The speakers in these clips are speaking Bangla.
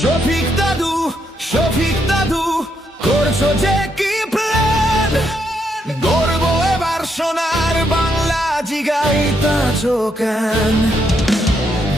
শফিক দাদু শফিক দাদু, করছ যে কি প্ল্যান গর্ব এবার সোনার বাংলা জিগাইতা চোখান।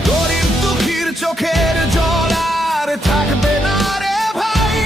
গরিব দুঃখীর চোখের জল আর থাকবে না রে ভাই।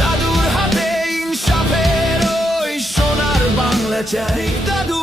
দাদুর হাতে ইনসাফের ওই সোনার বাংলা চাই। দাদু,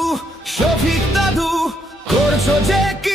শফিক দাদু, করছ যে কি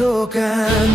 জিগাইতা চোখান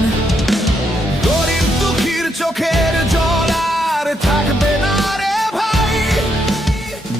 গরিব দুঃখীর চোখের জল আর থাকবে না রে ভাই।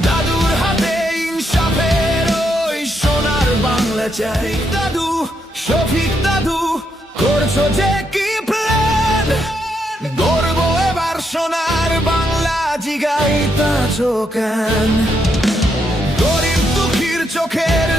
দাদুর হাতে ইনসাফের ওই সোনার বাংলা চাই। দাদু শফিক দাদু, করছ যে কি প্ল্যান গর্ব এবার সোনার বাংলা জিগাইতা চোখান গরিব চোখের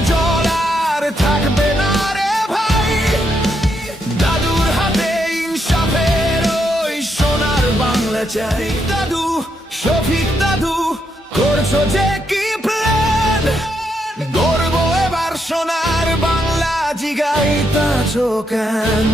চাই দাদু শফিক দাদু করছ যে কি প্ল্যান গর্ব এবার সোনার বাংলা জিগাইতা চোখান।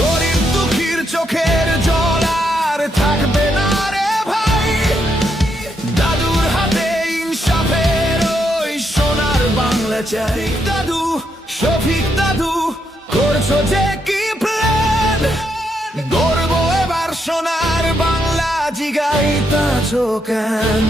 গরিব দুঃখীর চোখের জল আর থাকবে না রে ভাই। দাদুর হাতে ইনসাফের ওই সোনার বাংলা, চাই। দাদু, শফিক দাদু, করছ যে বাংলা জিগাইতা চোখান।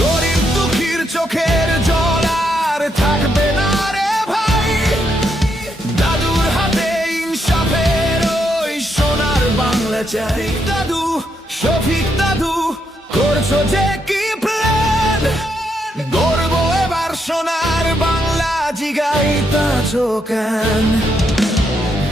গরিব দুঃখীর চোখের জল থাকবে না রে ভাই। দাদুর হাতে ইনসাফের ওই সোনার বাংলা চাই। দাদু শফিক দাদু, করছ যে গর্ব এবার সোনার বাংলা জিগাইতা চোখান।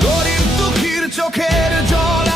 গরিব দুঃখীর চোখের জল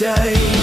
দাদুর